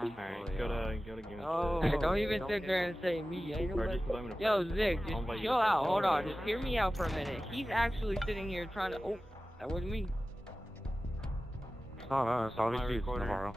Alright, oh, go to go to game. Oh, Hey, don't even sit there and say me. Ain't nobody. just invite me to Yo, practice. Zig, just chill to out. Hold on. Just hear me out for a minute. He's actually sitting here trying to. Oh, that wasn't me. It's not us. Obviously, it's recorder. Navarro.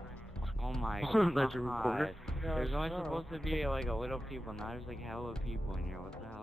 Oh my god. That's your recorder. god. There's only supposed to be like a little people, now there's like hella people in here. What the hell is going on?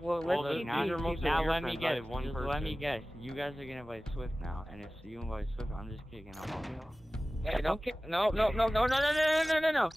Well, Well, let's now, most now let me guess. one just let me guess. You guys are gonna invite Swift now, and if you invite Swift, I'm just kicking him off y'all. Hey, don't kick. No, no, no, no, no, no, no, no, no, no.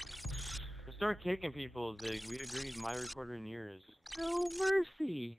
Start kicking people, Zig. We agreed my recorder and yours. No mercy.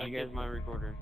I get my recorder.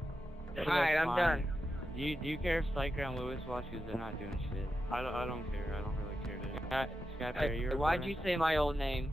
Alright, I'm done. Do you, do you care if Psyker and Lewis watch? Because they're not doing shit. I don't, I don't care. I don't really care. Scott, Scott, you Hey, why'd you say my old name?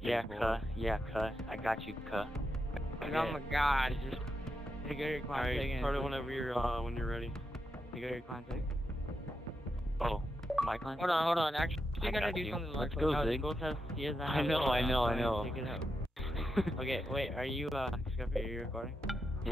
Yeah, cuh. Yeah, cuh. I got you, cuh. Oh my god. Just take out your Alright, contact and start it whenever you're uh when you're ready. take out your contact. Oh, my client? Hold on, hold on. Actually, I I gotta got do you. something Let's go. No, Zig. school test. Not. I know, I know, I know. Take it out. okay, wait. Are you uh, Scott? Are you recording?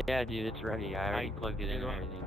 Yeah, dude, it's ready. I already I- plugged it in and you everything.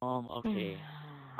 Um, okay.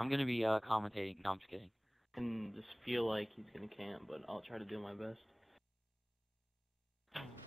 I'm gonna be uh commentating. No, I'm just kidding. And just feel like he's gonna camp, but I'll try to do my best.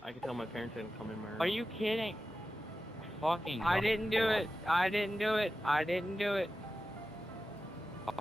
I can tell my parents I can come in my room. Are you kidding? Fucking. I didn't do it. I didn't do it. I didn't do it.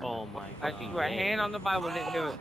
Oh my I god. swear, hand on the Bible, didn't do it.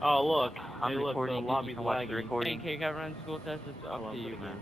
Oh look, I'm hey look, the recording. You lobby's can watch lagging. the recording. Okay, got run school test. It's Hold up to you, man.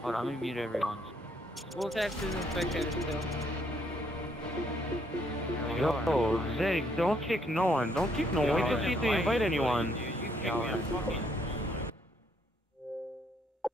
Hold on, I'm gonna mute everyone. School text isn't spectator still. Yo, Zig, don't kick no one. Don't kick no one. Wait to see if they invite anyone.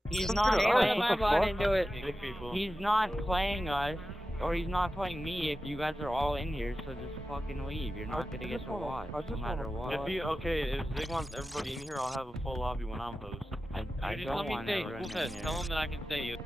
He's Don't not do it. Hand on playing. the Bible, I didn't do it. He's not playing us, or he's not playing me. If you guys are all in here, so just fucking leave. You're not I gonna get just to wanna- watch, just no matter what. If you okay, if Zig wants everybody in here, I'll have a full lobby when I'm host. I, I just don't let me want say, everyone in here. Tell him that I can say you.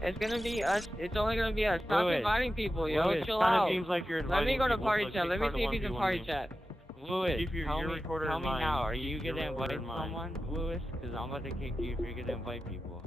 It's gonna be us. It's only gonna be us. Stop Louis. inviting people, yo. Louis, Chill out. seems like you're Let me go to party chat. Let me see if of he's in party chat. Louis, Keep your- tell your me, recorder tell me now. Are you Keep gonna invite in mind. someone, Louis? Because I'm about to kick you if you're gonna invite people.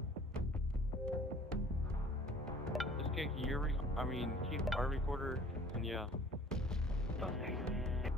Just kick your, re- I mean, keep our recorder, and yeah.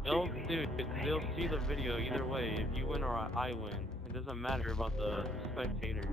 They'll, dude, they'll see the video either way. If you win or I I win, it doesn't matter about the spectators.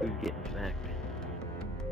Who's getting smacked?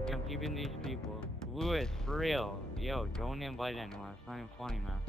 I'm keeping these people. Louis, for real. Yo, don't invite anyone. It's not even funny, man.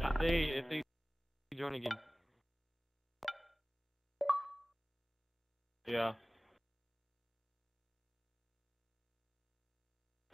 If they, if they join again. Yeah.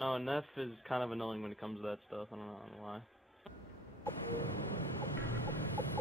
Oh, Neff is kind of annoying when it comes to that stuff. I don't know why.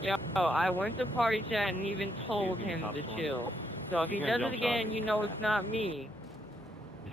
Yo, I went to party chat and even told him to one. chill. So if he does it again, you know it's not me.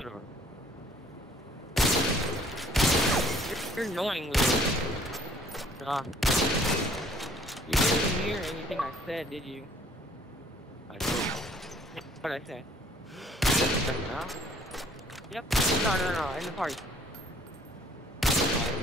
Sure. You're, you're annoying, Louis. Ah, You didn't hear anything I said, did you? I did. What I said? Now? Yep. No, no, no. In the party. I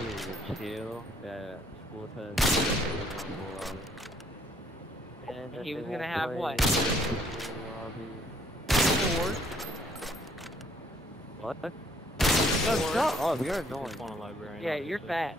needed to chill. That school test. And He was gonna have what? Four. What? No, shut up. Oh, you're annoying. a librarian, Yeah, you're fat.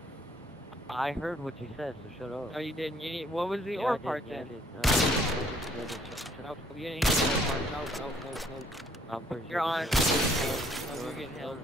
I heard what you said, so shut up. No, you didn't. You need, what was the Yeah, or part then? did. No, I did, I did, I did. Shut- shut No, you didn't hear the part. No, no, no, no. I'm You're on. Shut you're getting shut held. up,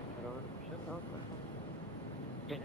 shut up, shut.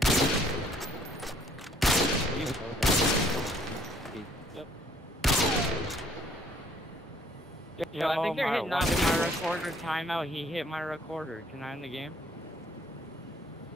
Yo, I think they're hitting watch on my recorder timeout. He hit my recorder. Can I end the game?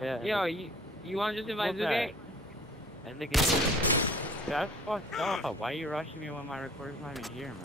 Yeah. Yo, you you want to just invite Zuge? End the game. That's fucked up. Why are you rushing me when my recorder's not even here, man?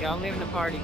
Yeah, I'm leaving the party.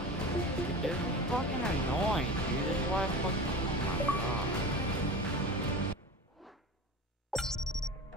This is fucking annoying, dude. This is why I fucking. Oh my god.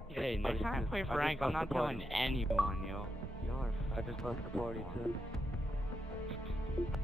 Hey, next time I play Frank, I'm not telling anyone, yo. Y'all are I just left the party too.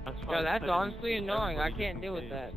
That's Yo, that's honestly annoying. I can't deal with that.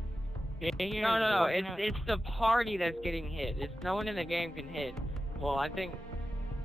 Yeah, No, no, no. It's it's the party that's getting hit. It's no one in the game can hit. Well, I think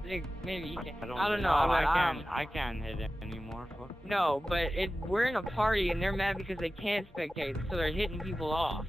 Like, maybe you can. I don't, I don't know. No, but, I can't. I can't hit it anymore. Fuck. No, but it, we're in a party and they're mad because they can't spectate, so they're hitting people off.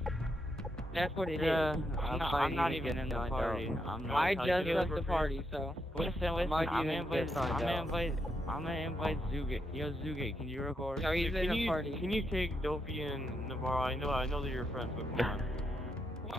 That's what it is. Yeah, I I'm not, I'm not even even in the party. I'm not. I just left the party, so. Listen, listen. I'm even gonna invite. I'm gonna up. invite. I'm gonna invite Zuge. Yo, Zuge, can you record? No, he's Can in the you, party. can you take Dopey and Navarro? I know, I know that you're friends, but come on.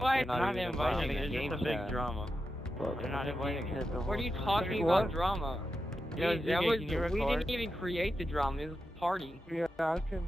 What? You're not not even inviting inviting us. It's just a big chat. drama. They're not inviting us. What are you talking What? about drama? Yo, We- that Zuge, was, can you we didn't even create the drama. It was a party. Yeah, I can.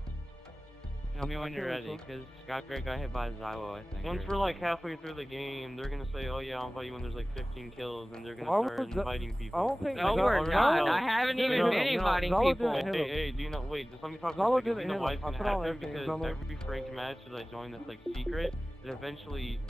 Tell me when you're ready, cause Scott Gray got hit by Zylo, I think. Once we're like halfway through the game, they're gonna say, "Oh yeah, I'll invite you when there's like 15 kills," and they're gonna Why start inviting people. I don't think No, we're already not. know. I haven't No, even no, been no, inviting Zalo people. didn't Hey, hey, do you know? Wait, just let me talk Zalo for a second. didn't Do you know hit why him. it's I gonna put all happen? everything, Because Zalo. every frank match that I join that's like secret, it eventually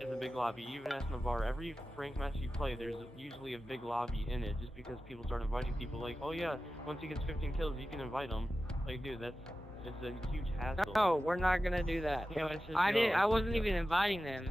has a big lobby. Even as Navarre, every frank match you play, there's usually a big lobby in it, just because people start inviting people. Like, oh yeah, once he gets 15 kills, you can invite him. Like, dude, that's it's a huge hassle. No, we're not gonna do that. Yo, it's just, I yo, didn't. I wasn't even inviting them.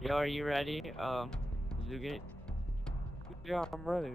Yo, are you ready? Um, Zuge. Yeah, I'm ready.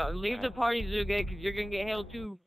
Uh, leave the party, Zuge, because you're gonna get held too.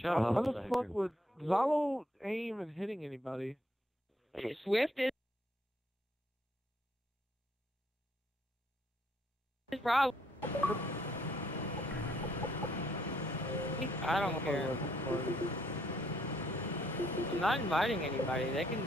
Shut How the fuck would Zalo ain't even hitting anybody? Swift is. His problem. I don't care. I'm not inviting anybody. They can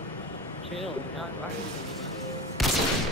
chill. I'm not inviting anybody.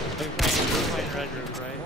We're playing, we're playing Red Room, right?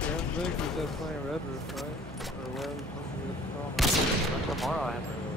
Damn big is that playing Red Roof, right? Or whatever the fuck it is called. But tomorrow I have to. They're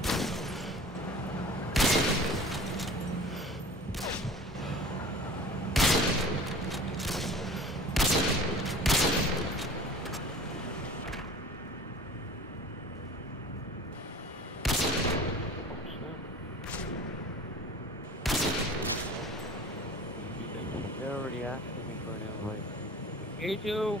K2.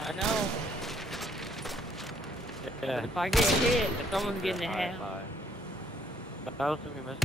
I know. Yeah. If I get hit, if someone's getting the hell. I also be missing.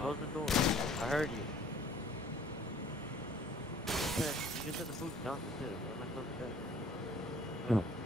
Close the door. I heard you. You just said the food's done too. Am I supposed to?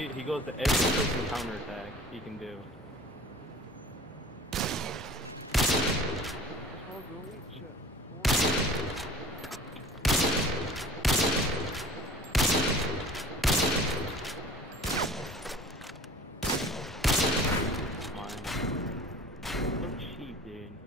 He goes to every freaking counterattack he can do.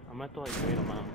I'm gonna have to like wait him out.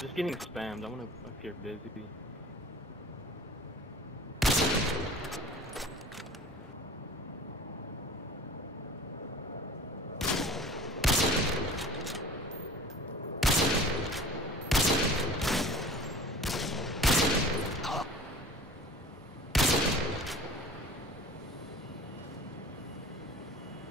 Just getting spammed. I'm gonna appear busy.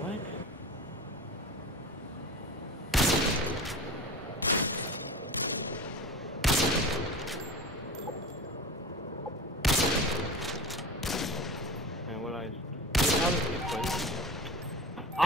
What? And what I how does it play?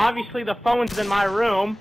Obviously the phone's in my room.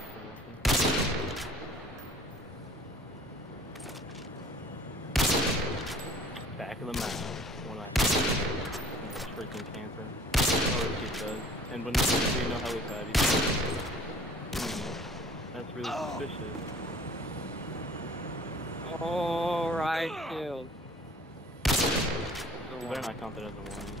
You better not count that as a warning.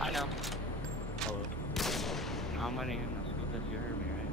I know. Hello. I'm letting him know because you heard me, right?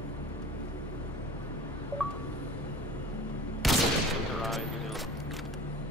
It's a rise, you know.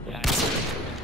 Yeah. I know.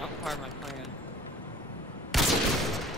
Not part of my plan.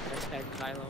Hashtag silo.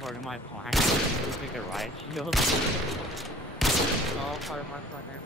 Part of my plan. You pick a riot shield. All part of my plan.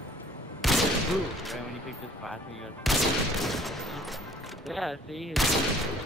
Ooh, right when you pick this class and you got Yeah, see,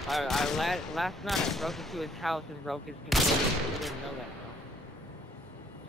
I, I la last night I broke into his house and broke his controller. He didn't know that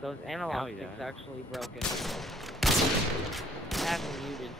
though. So his analog stick's yeah. actually broken. I him muted.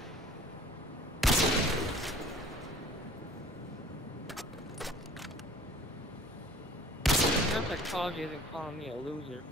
Enough psychology isn't calling me a loser.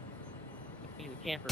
He's a camper.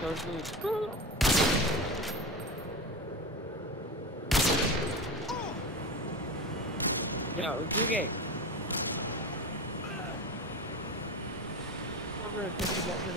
So it's loose. Yo, if you get it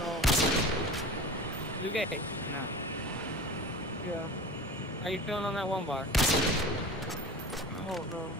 all. Yeah. How you feeling on that one bar? Oh no.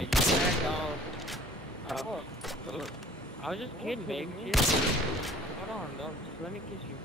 You. Uh, I was just kidding. Chill. Hold on, dog. Just let me kiss you.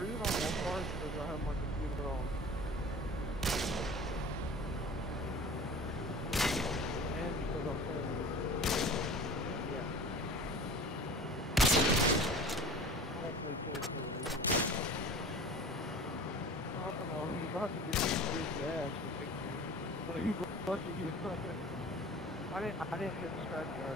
Read on one part because I have my computer on.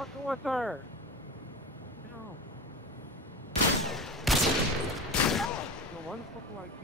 Fucking with her. No. No, why the fuck am I keep-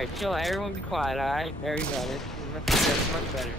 Alright, chill. Everyone be quiet, alright? There you go. This, that's, that's much better.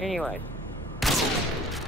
Anyways.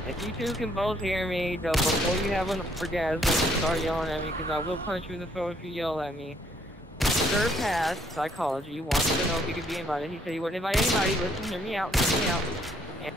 If you two can both hear me, though, before you have an orgasm, start yelling at me, because I will punch you in the throat if you yell at me. Sir Pass Psychology wants to know if he could be invited. He said he wouldn't invite anybody. Listen, hear me out, hear me out.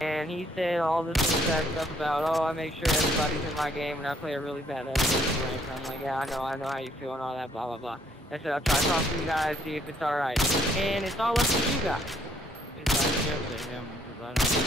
And he said all this that stuff about, oh, I make sure everybody's in my game and I play a really bad. And I'm like, yeah, I know, I know how you feel and all that, blah, blah, blah. I said, I'll try to talk to you guys, see if it's alright. And it's all up to you guys. It's not up to him, because I don't think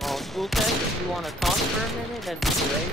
Well, school test, if you want to talk for a minute, that'd be great.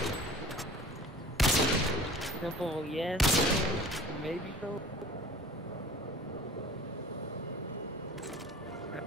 Simple yes, maybe so.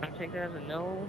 I take that as a no.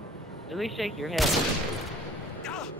At least shake your head. Look to the left,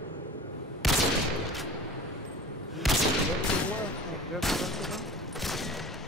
and just look to them.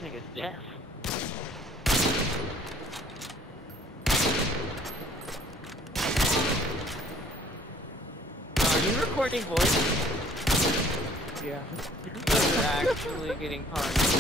Nigga's deaf. Are you recording voice? Yeah. You're actually getting punched.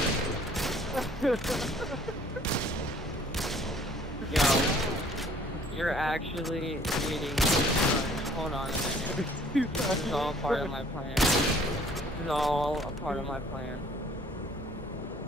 Yo, you're actually getting punched. Hold on a minute. This is all part of my plan. This is all a part of my plan.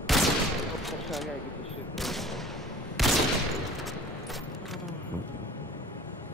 I gotta get this shit done.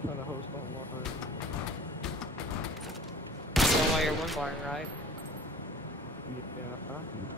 Trying to host online. You know why you're one barn, right?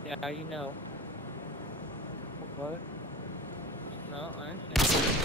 Yeah. Yeah, you know. What? No, I understand.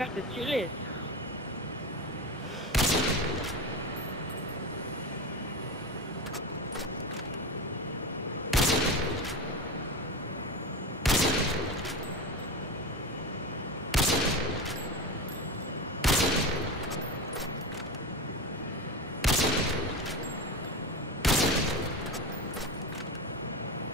I got the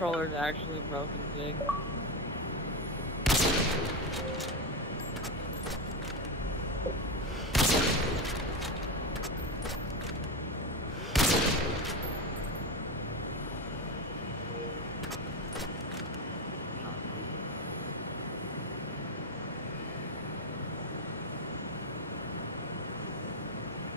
Your controller's actually broken, Zig.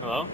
Hello?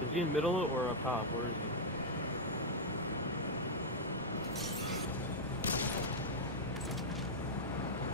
Is he in middle or up top? Where is he?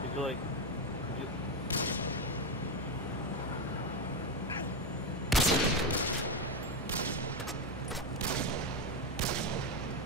Is he like?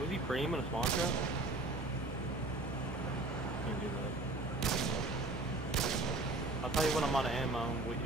Was he frame in a spawn trap?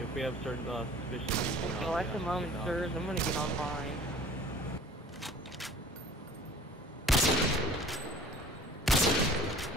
if we have certain uh, suspicious people. At the moment, sirs, I'm gonna get online.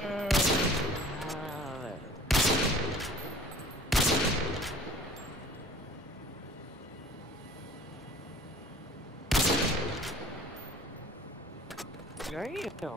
Uh. Damn!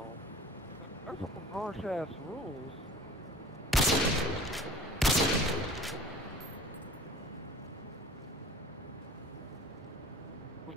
Some harsh ass rules.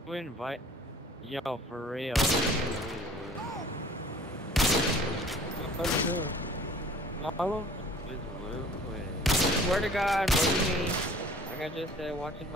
We invite. Yo, for real. Marlo? This blue. Swear to God, you mean? Like I just said, watch it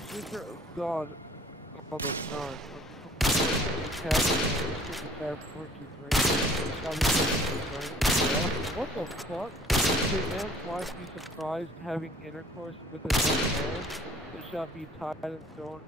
things are God. Oh. What the fuck? A man's wife be surprised having intercourse with another man? It shall be tied and thrown.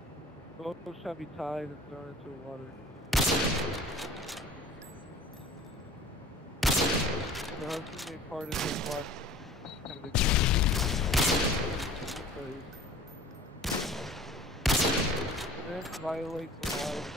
Both shall be tied and thrown into water. The husband may pardon his wife and the Men violate the wife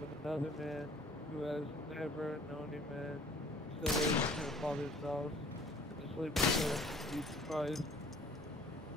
with another man who has never known a man still lives in her father's house and sleep with her be surprised.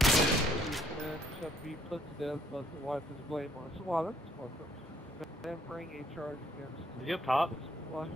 These man shall be put to death, but the wife is blameless. Wow, that's fucked up. Men bring a charge against Did you pop? wife.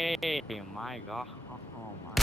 Hey, my god. Oh my.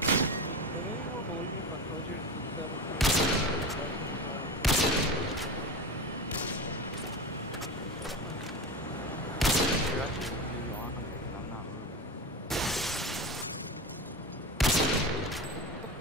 Can anyone believe me if I told you it's the 17th? You're actually really on it, 'cause I'm not moving.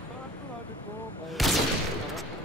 Psychological, but-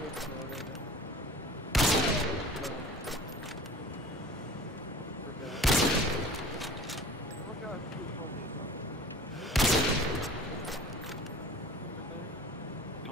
Oh, God, who told me about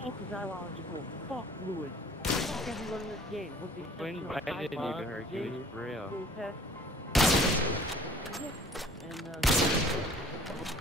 Oh, cause I wanted to go. Fuck Lewis. Fuck everyone in this game. With the Who invited you to Hercules? Jake, For real. Yeah. And, uh,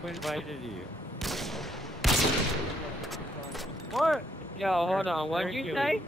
Who invited you? What? Yo, hold on, what'd you say?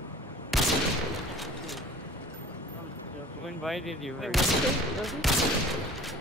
Who invited you, Wait, what'd you Hercules? say?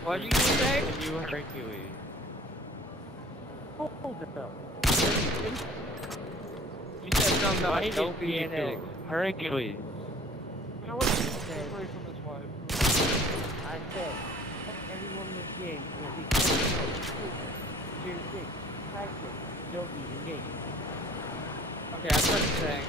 What'd you say? You Hercules. Hold the bell. You said something about Invited dopey and people. it. Hercules. You know what? Separate from his wife. I said, everyone in this game. Exception of Jake, Jake, Tyson, Dopey, and Okay, what you're saying.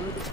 Lewis.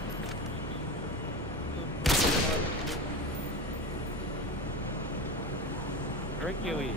Hercules.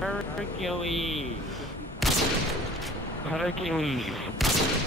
Hercules. Hercules.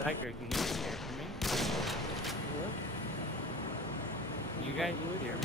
Tiger, can you hear me? What? You guys would hear me?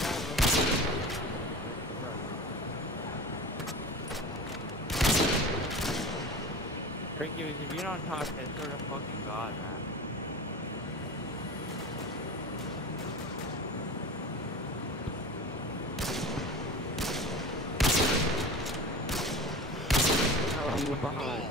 Hercules, if you don't talk, that's sort of fucking God, man.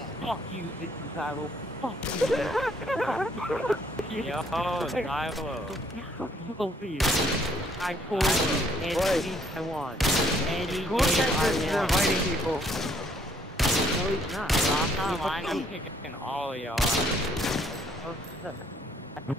Fuck you, this is Zylo. Fuck you. Yo, Zylo. Sophie. I told you, anything I want. Any Who game said I want. inviting people? No, he's not. I'm not lying, I'm kicking all y'all. Oh,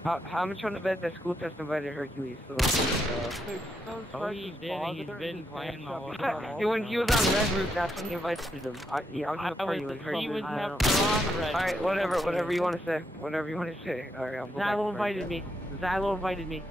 How, how much on the bet that school test invited Hercules? So, uh, Hey, Oh, he Fresh's did, and he's father been playing hand the whole shot time. he, when he was on Red Roof, that's when he invited them. I, yeah, I'm I gonna party was, with he was never on Red. Alright, whatever, whatever you want to say. Whatever you want to say. Alright, I'll go back invited me. Xylo invited me.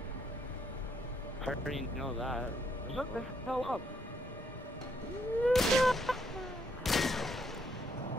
I already know that. Shut the hell up.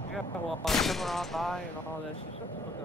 Yeah, well, uh, Cimarron by and all that shit. Shut the fuck up.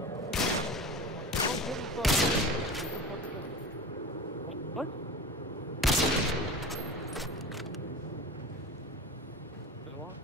Don't give a fuck. Give a fuck. What? What?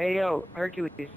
Hey, yo, Hercules.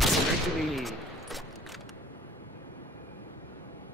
Hercules.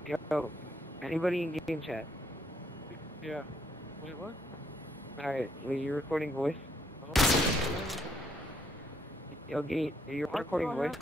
Yo, anybody in game chat? Yeah. Wait, what? Alright, are you recording voice? Oh, Yo, Gate, are you recording voice?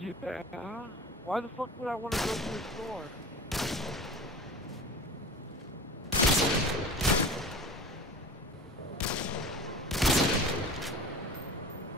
Yeah. Why the fuck would I want to go to the store?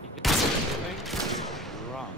You did something, you're wrong.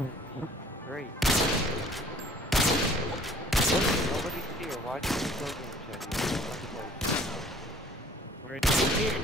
Great. Nobody's here. Why did you go game chat? We're in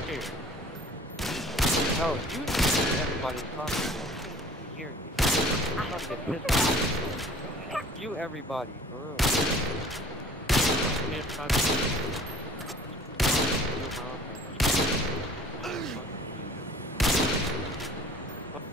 here. No, oh, you need to hear everybody talking. You hear me. Fuck it, this- You everybody, for real.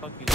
Fuck you.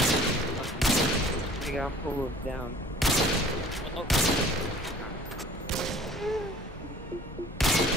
Fuck Nigga, I'm pulled down. you.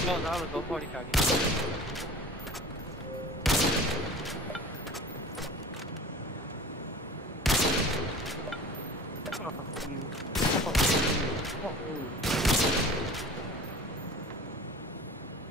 No, no, go party cocky.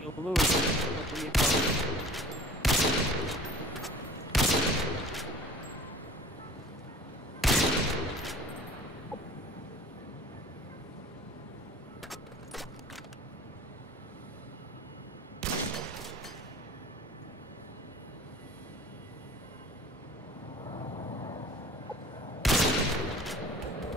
You'll lose. What do you think?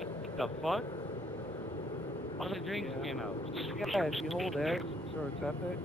What the fuck? All the drinks came out. Yeah, if you hold X or it's epic.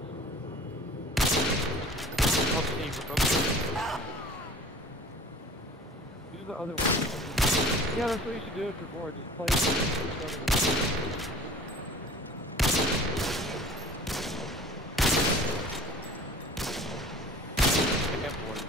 Do the other one. Yeah, that's what you should do if you're bored. Just play one.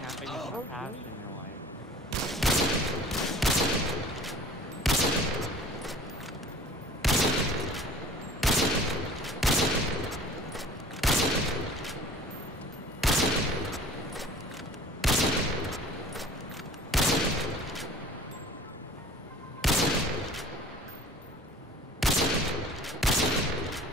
Tapping is a oh, passion in your life.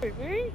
Wait, me?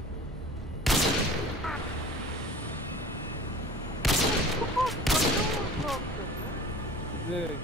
Dude.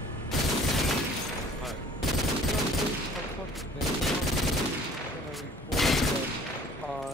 Uh,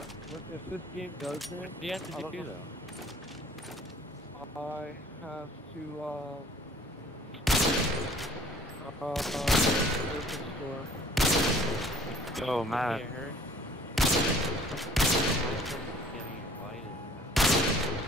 if this game does it, What do you have to don't do though? I have to, um, uh, uh, open store. Oh, Matt. Get hurt. Getting invited.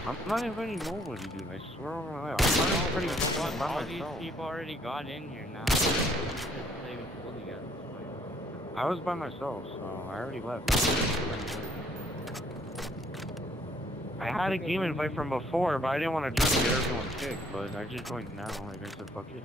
I'm not inviting nobody, dude. I swear on my life. I'm not inviting nobody by all these people already got in here now. Because they even told you guys. I was by myself, so I already left. I had a game invite from before, but I didn't want to join to get everyone kicked, but I just joined now. Like I said, fuck it.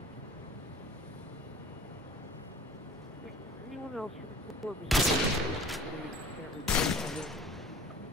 Anyone else record besides me? Can't record I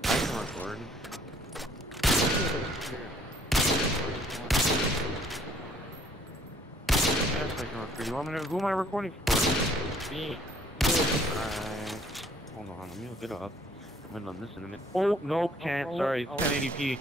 can record. Yes, I can record. You want me to? Who am I recording for? Me. Alright. Hold on, let me look it up. I'm gonna on this in a minute. Oh, nope, oh, can't. Oh, oh, Sorry, it's oh. 1080p.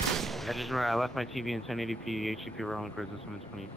I just remember I left my TV in 1080p, HDP rolling Chris this one is 20.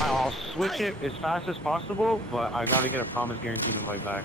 I'll switch it as fast as possible, but I gotta get a promise guaranteed invite back.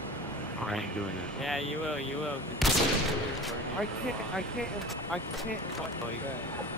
Or I ain't doing it. Yeah, you will, you will. 'cause I can't, I can't, I can't invite Oh, you you-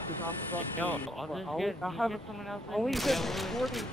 Because I'm about No, I'll but just I'll- get, I just have get someone else in I'll leave here. it Yeah, Louis. recording,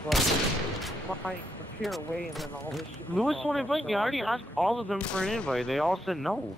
but might appear away and then all this shit. will Lewis won't invite me. I already asked all of them for an invite. They all said no.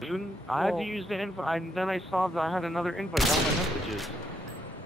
Dude, I had to use the invite. And then I saw that I had another invite on my messages.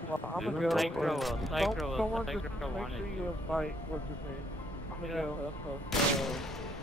Well, I'm Dude, gonna go. Psycho and- will, Don't- Psycho will, Someone Psycho just will make wanted sure to. you invite, what's his name? I'm gonna go.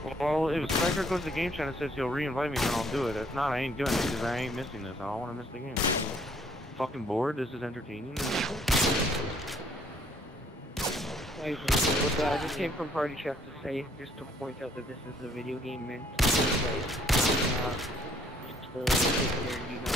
Well, if Striker goes to game chat and says he'll re-invite me, then I'll do it. If not, I ain't doing it because I ain't missing this. I don't want to miss the game. fucking bored. This is entertaining. I just, came from party chat to say, just to point out that this is a video game meant to be played. Uh, just to sit here, you know.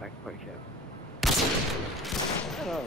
Back to party chat. Hello.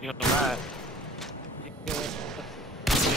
You know, Matt.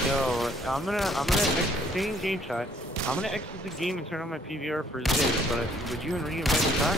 Yo, I'm gonna, I'm gonna exit, game chat. I'm gonna exit the game and turn on my PVR for Zig, but would you and re-invite me back?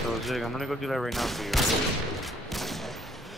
So Zig, I'm gonna go do that right now for you?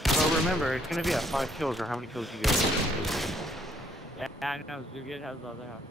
But remember, it's gonna be at five kills, or how many kills you get. Yeah, I know. Zugid has the other half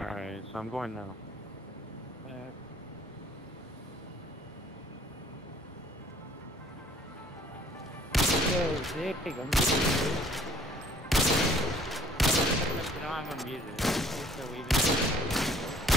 Alright, so I'm going now. Yo, Zig, I'm getting you. No, I'm unmuted. Just so we don't- Oh,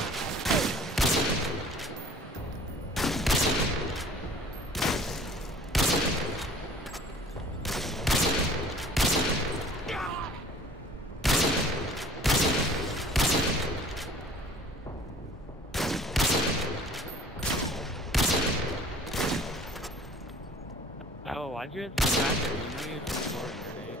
you hit the tracker? You know you was recording, right?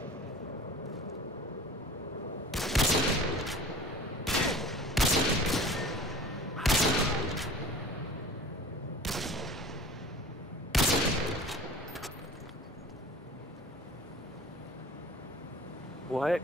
What?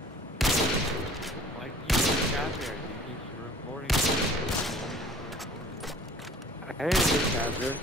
Why'd you hit the tracker? You just recording. I didn't that, dude.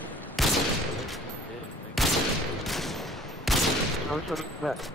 I was trying to bet.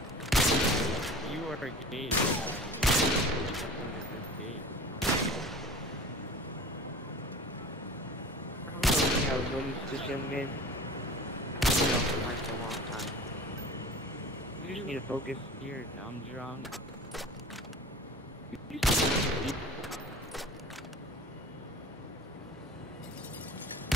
You are a gay. I don't know if you have noticed this young man. I've been for like a long time. You just need to focus. Here, I'm drunk.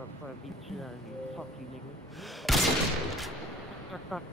Up before I beat you. Fuck you, nigga.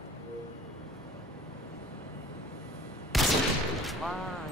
Why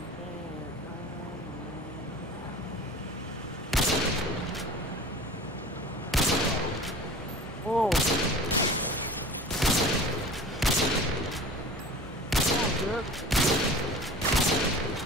Oh.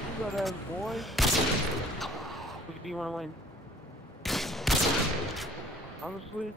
You got ass boy. Who do you want win? Honestly,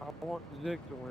I want Zig to win.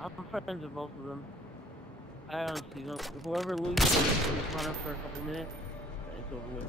I'm friends with both of them. I honestly don't. Whoever loses is run for a couple minutes. It's over with.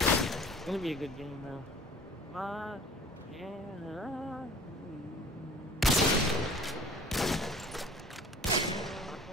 It's gonna be a good game though. My, yeah.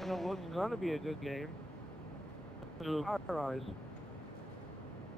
You know what's gonna be a good game? Who?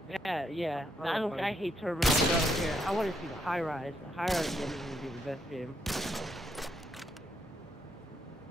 Yeah, yeah. Oh, I don't. I hate terminals. I don't care. I want to see the high rise. The high rise game is gonna be the best game.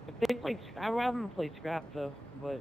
If they play, I'd rather them play scrap though. But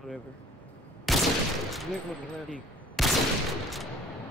whatever. Zig would win.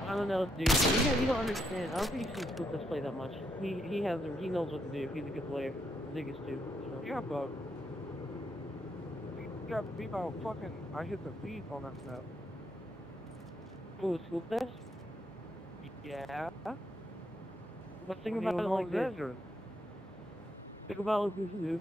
I don't know, dude. You, you don't understand. I don't think you've seen Lucas play that much. He he has he knows what to do. He's a good player. Zig is too. So. Yeah, but he got beat by a fucking. I hit the beat on that map. Ooh, school test. Yeah. But think When about it like this. Zedron. Think about Lucas too.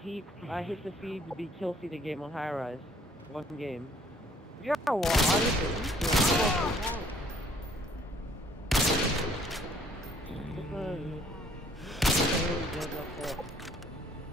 He, I hit the feed to be kill feed a game on high rise. One game. Yeah, well, I hit the beat. so he fucking won.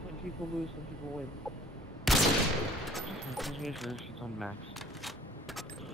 When people lose, some people win. It's on max.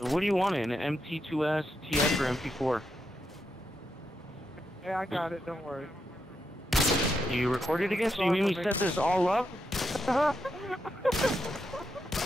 What do you want in an M2TS, TS, or MP4? Yeah, I got it. Don't worry. You recorded again? So you mean we set this all up?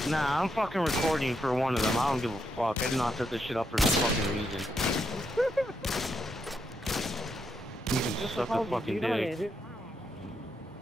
Nah, I'm fucking recording for one of them. I don't give a fuck. I did not set this shit up for some fucking reason. You can Just suck a fucking dick.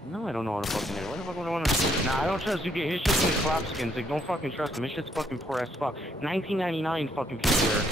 It. No, I don't know how to fucking do. What the fuck would I wanna... do? Nah, I don't trust you. His shit's gonna collapse again. Like, don't fucking trust him. His shit's fucking poor as fuck. 1999 fucking computer.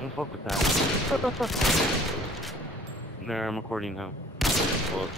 Don't fuck with that. There, I'm recording now. Look.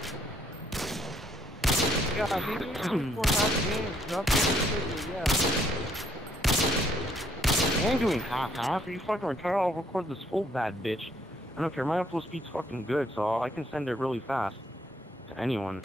Yeah, he needs to score half games. Nothing yeah. I'm doing half-half. Are you fucking retarded? I'll record this full bad bitch. I don't care. My upload speed's fucking good, so I can send it really fast to anyone.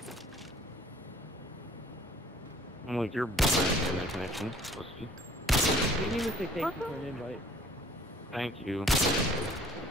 I'm like your bum-ass internet connection, pussy. You didn't even say thank you for an invite. Thank you. No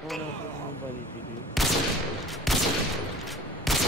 one else has an invite if you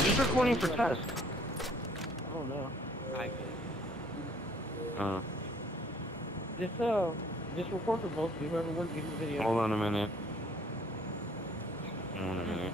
do. He's recording for test. I don't know. I could. Uh, Just uh, just record for both of you. Whoever wins gets the video. hold on a minute. Hold on a minute.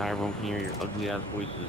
But now everyone can hear your ugly ass voices.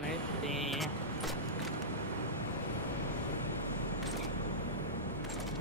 Mercy.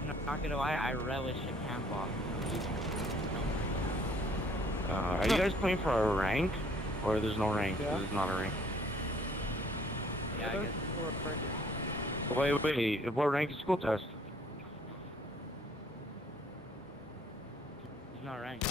I'm not gonna lie, I relish a camp off. Uh, are you guys playing for a rank? Or there's no rank? Yeah. There's not a rank. Yeah, I guess Wait, wait, what rank is school test? it's not right.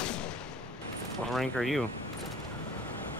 What rank are you?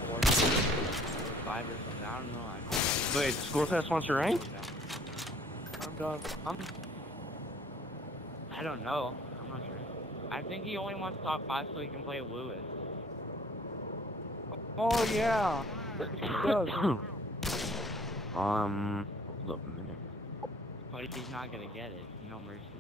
Four, or five or something. I don't know. I Wait, school test wants your rank? I'm done. I'm. I don't know. I'm not sure. I think he only wants top five so he can play Lewis. Oh yeah. He does. um, hold up a minute. But he's not gonna get it. No mercy.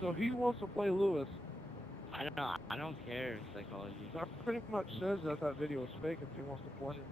So he wants to play Lewis. I don't know. I don't care psychology. That pretty much says that that video is fake if he wants to play it.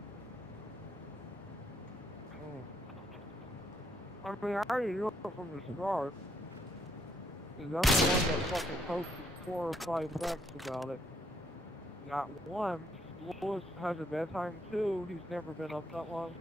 Oh. I mean, I already knew it from the start. Cause I'm the one that fucking posted four or five facts about it. Not one, Lewis has a bedtime. Two, he's never been up that long.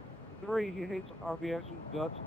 Three, he hates RBX's guts.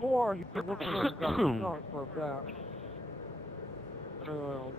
Four, he looks like he's got stomach for a fact. Um,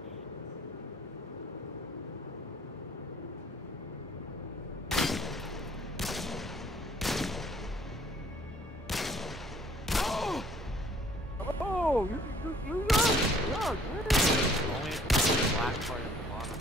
Oh, you you you got yeah, yeah. Only the black part at the bottom.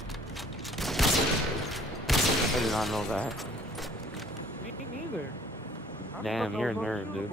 I did not know that. Me neither. I Damn, thought you're a that was nerd, dude.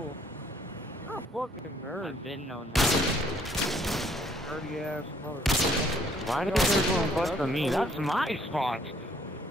You're a fucking nerd, I've been known that. Nerdy ass motherfucker. Why did everyone bust on me? That's my spot!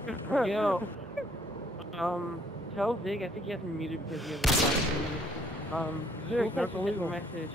Yo, um, tell Zig, I think he has me muted because he has a to. Um, Zig, that's him illegal. message.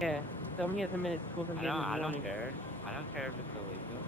Yeah, tell him he has a minute. School I don't, him don't care. I don't care if it's illegal.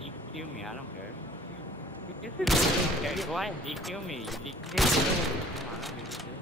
DQ me, I don't care. It is. Okay, go ahead, DQ me. You DQ me.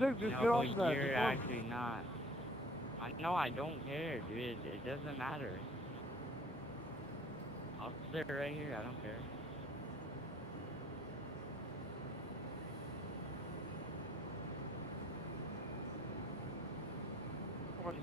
Come I don't give a shit. Zig, just no, get off that. you're actually not. I know I don't care, dude. It doesn't matter. I'll sit right here. I don't care.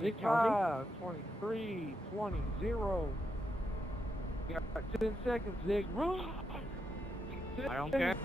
Zig 23, 20, 0. You got 10 seconds, Zig. Run! I don't care.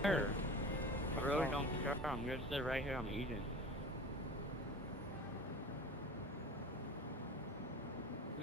I really don't care. I'm gonna sit right here. I'm eating.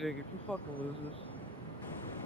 Zig, if you fucking lose this,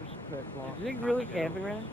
respect long. Is Zig really camping right now?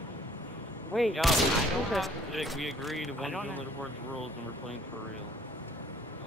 Wait, Yo, I don't Test- have Dick, we agreed to one don't of the leaderboard's rules and we're playing for real.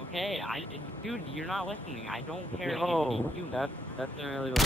Okay, I, dude, you're not listening. I don't care. if No, you DQ me. that's that's not really what.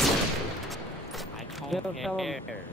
I Yeah, don't tell 'em. care.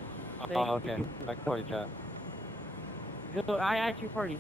Oh, okay. Back to party chat. Yo, I at your party.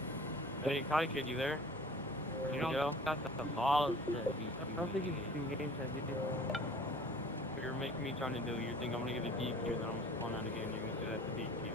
Hey, Kai Kid, you there? You don't got the balls to DQ I don't think me. he's in game chat. You're making me trying to do. You think I'm gonna get a DQ, then I'm gonna spawn out again. You're gonna say that's a DQ.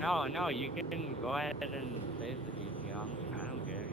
No, no, you can go ahead and say it's a DQ. I'm, I don't care.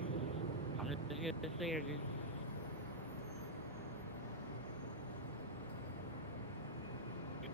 I'm just gonna sit here, dude.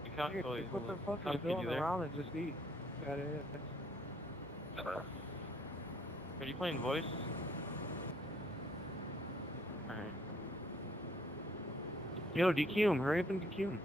You can't Hey, put them fucking Kid, going around and just eat. That is. Are you playing voice? Alright. Yo, DQ him. Hurry up and DQ him.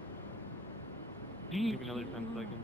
Give me another 10 seconds.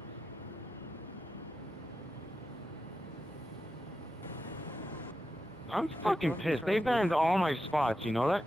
I'm fucking pissed. They banned all my spots, you know that?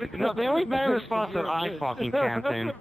No, they only banned the spots that I fucking camped in.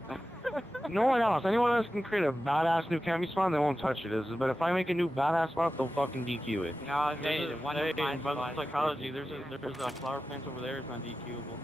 No one else. Anyone else can create a badass new camping spot, they won't touch it. Is- But if I make a new badass spot, they'll fucking DQ it. No, they, one of my by the spots psychology, there's a there's a flower plant over there. It's not DQable.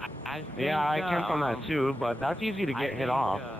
I, I think, Yeah, I uh, camped on that um, too, but that's easy to I get hit think, off. uh,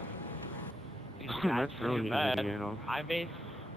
that's really bad. easy, you know. I base,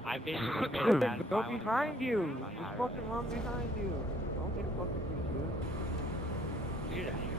I basically made bad Go behind you. Just fucking run behind you. Don't get fucking DQ. Dude, I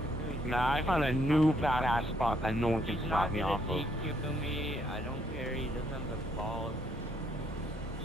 Nah, I found a new badass spot that no one can He's stop me off of. DQ me. I don't care. He doesn't have the balls.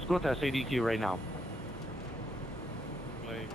Split that say DQ right now. Wait.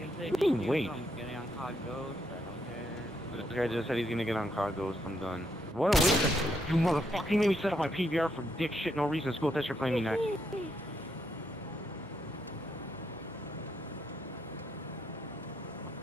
You can say What do you mean, wait? I'm getting on COD Ghost. I don't care. This guy just said he's gonna get on COD Ghost, I'm done. What a waste of- You motherfucker, you made me set up my PVR for dick shit no reason. School test, you're playing me next.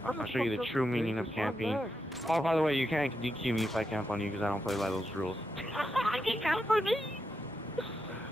I'll show you the true meaning of camping. Oh, by the way, you can't DQ me if I camp on you because I don't play by those rules. I can camp for me! Is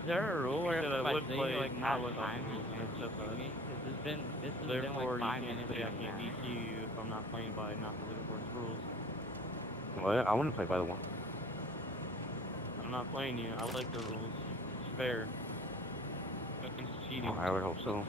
there a rule where I if I would play like not with time, us, you and can it's just DQ us. me? Cause it's been, this has been like five you can't minutes say I can't beat you if I'm not playing by not the leaderboard's rules. What? I want to play by the one. I'm not playing you. I like the rules. It's fair. It's cheating. Oh, I would hope so.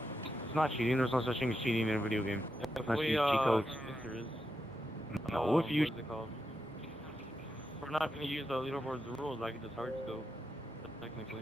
It's not cheating. There's no such thing as cheating in a video game. If Unless we, you use cheat uh, codes. Yes, there is. No, Um, if you What is it called? We're not going to use the leaderboard's rules. I can just hard scope, technically.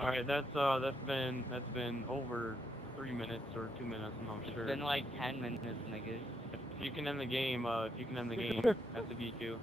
All right, that's uh, that's been that's been over three minutes or two minutes. I'm not It's sure. It's been like 10 minutes, nigga. If you can end the game, uh, if you can end the game, that's a DQ.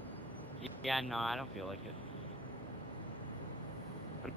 Yeah, no, I don't feel like it.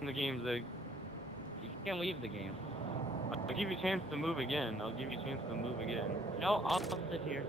And the game's a. You can't leave the game. I'll give you a chance to move again. I'll give you a chance to move again. No, I'll sit here.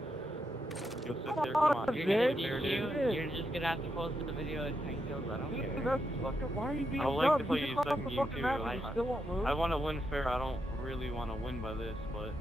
You'll sit there. Come on. You're gonna it DQ, you're just gonna have to post the video at 10 kills, I don't care. that's fucking. Why are you being I would like dumb? to play You you just second the game, fucking too. map I- you still won't move. I want to win fair. I don't really want to win by this, but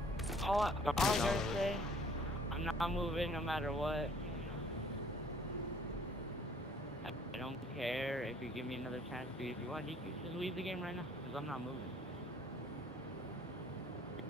All, all I gotta say, I'm not moving no matter what. I I don't care if you give me another chance to if you want, you can just leave the game right now, because I'm not moving.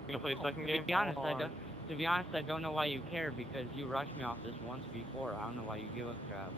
you gonna play second To game. be honest, I don't, to be honest, I don't know why you care, because you rushed me off this once before. I don't know why you give a crap.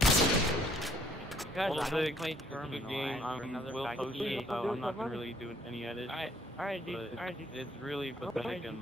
Because Well, I don't play It's Terminal, game. and for I'm another will post you- it, so I'm not gonna really do any edits. Alright, alright, dude, alright, dude. it's really pathetic and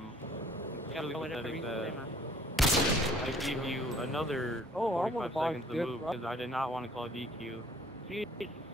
it's Yeah, really pathetic that. I give you another Oh, 45 seconds to move because I did not want to call a DQ. Dude,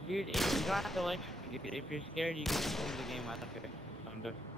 dude, if you don't have to like, if you're scared, you can just leave the game. I don't care. I'm def-